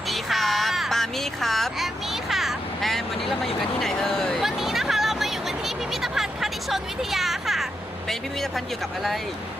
สดีครับปามี่ครับแอมมี่ค่ะ แอมวันนี้เรามาอยู่กันที่ไหนเอ่ย วันนี้นะคะเรามาอยู่กันที่พิพิธภัณฑ์คติชนวิทยาค่ะ เป็นพิพิธภัณฑ์เกี่ยวกับอะไร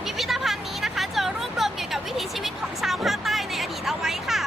พิพิธภัณฑ์นี้นะคะจะรวบรวมเกี่ยวกับวิถีชีวิตของชาวภาคใต้ในอดีตเอาไว้ค่ะ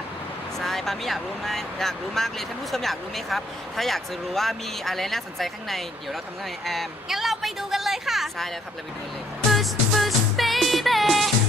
ใช่ปามี่อยากรู้ไหมอยากรู้มากเลยท่านผู้ชมอยากรู้ไหมครับ ถ้าอยากจะรู้ว่ามีอะไรน่าสนใจข้างใน เดี๋ยวเราทำไงแอม งั้นเราไปดูกันเลยค่ะ ใช่แล้วครับเราไปดูเลยครับ Push, push, baby.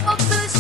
Oh, push,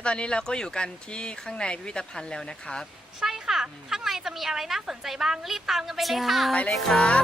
และตอนนี้เราก็อยู่กันที่ข้างในพิพิธภัณฑ์แล้วนะครับ ใช่ค่ะ ข้างในจะมีอะไรน่าสนใจบ้าง รีบตามกันไปเลยค่ะ ไปเลยครับ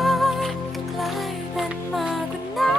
กลายเป็นมากกว่านั้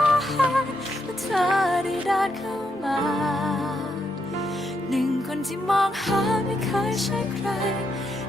นเมื่อเธอได้เดินเข้ามา หนึ่งคนที่มองหาไม่เคยใช่ใคร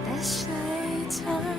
แต่ใช่เธอ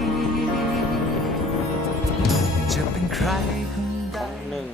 จะเป็นใครคนใดหนึ่ง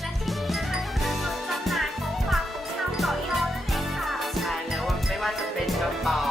และที่นี่นะคะก็คือจุดจำหน่ายของฝากของชาวเกาะยอนั่นเองค่ะ ใช่แล้วว่าไม่ว่าจะเป็นกระเป๋า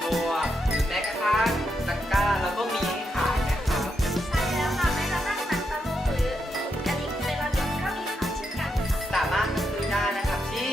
หมวกหรือแม้กระทั่งตะกร้าเราก็มีให้ขายนะครับ ใช่แล้วค่ะแม้กระทั่งหนังตะลุงหรือหมูกระดิ่งเป็นระลึกก็มีขายเช่นกันค่ะสามารถมาซื้อได้นะครับที่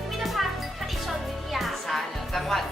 พิพิธภัณฑ์คติชนวิทยา ใช่แล้วจังหวัด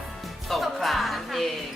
สงขลานั่นเอง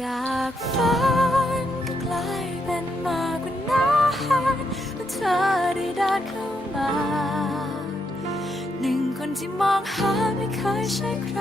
จากฝันกลายเป็นมากกว่านั้นเมื่อเธอได้เดินเข้ามา หนึ่งคนที่มองหาไม่เคยใช่ใคร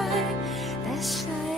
แต่ใช่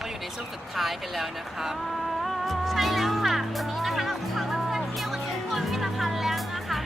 ก็อยู่ในช่วงสุดท้ายกันแล้วนะครับ ใช่แล้วค่ะ วันนี้นะคะเราพาเพื่อนๆเที่ยวกันจนทั่วพิพิธภัณฑ์แล้วนะคะ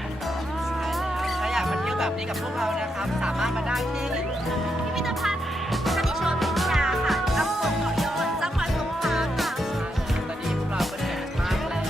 ถ้าอยากมาเที่ยวแบบนี้กับพวกเรานะครับ สามารถมาได้ที่พิพิธภัณฑ์คติชนวิทยาค่ะอำเภอเกาะยอจังหวัดสงขลาค่ะ ตอนนี้พวกเราก็เหนื่อยมากแล้ว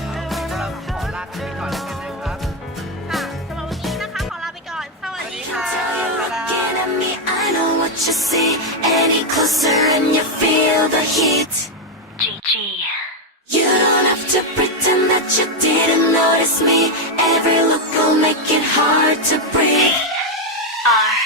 พวกเราขอลาไปก่อนแล้วกันนะครับ ค่ะสำหรับวันนี้นะคะ ขอลาไปก่อน สวัสดีค่ะ Looking at me, I know what you see. Any closer and you feel the heat. GG. You don't have to pretend that you didn't notice me. Every look will make it hard to breathe. R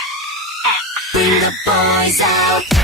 X. Bring the boys out.